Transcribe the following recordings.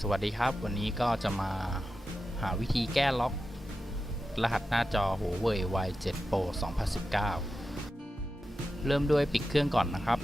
สวัสดีครับ วันนี้ก็จะมาหาวิธีแก้ล็อก รหัสหน้าจอ Huawei Y7 Pro 2019 เริ่มด้วยปิดเครื่องก่อนนะครับ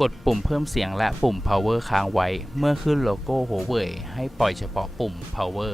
กดปุ่มเพิ่มเสียงและปุ่ม power ค้างไว้ เมื่อขึ้นโลโก้ Huawei ให้ปล่อยเฉพาะปุ่ม power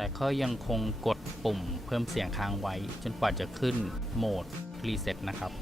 แต่ก็ยังคงกดปุ่มเพิ่มเสียงค้างไว้ จนกว่าจะขึ้นโหมดรีเซ็ตนะครับ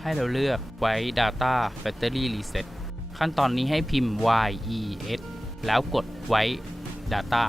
ให้เราเลือกไว้ Data Battery Reset ขั้นตอนนี้ให้พิมพ์ Y E S แล้วกดไว้ Data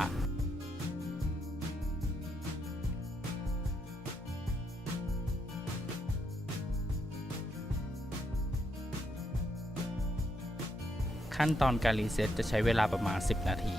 ขั้นตอนการรีเซ็ตจะใช้เวลาประมาณ 10 นาที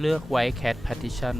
เลือกไว้ Cat Partition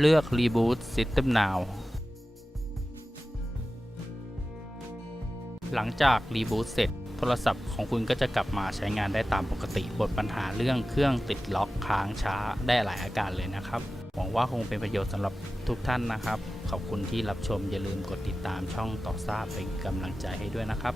เลือก Reboot System Now หลังจาก Reboot เสร็จ โทรศัพท์ของคุณก็จะกลับมาใช้งานได้ตามปกติ บทปัญหาเรื่องเครื่องติดล็อกค้างช้าได้หลายอาการเลยนะครับ หวังว่าคงเป็นประโยชน์สำหรับทุกท่านนะครับ ขอบคุณที่รับชมอย่าลืมกดติดตามช่องต่อทราบเป็นกำลังใจให้ด้วยนะครับ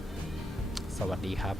สวัสดีครับ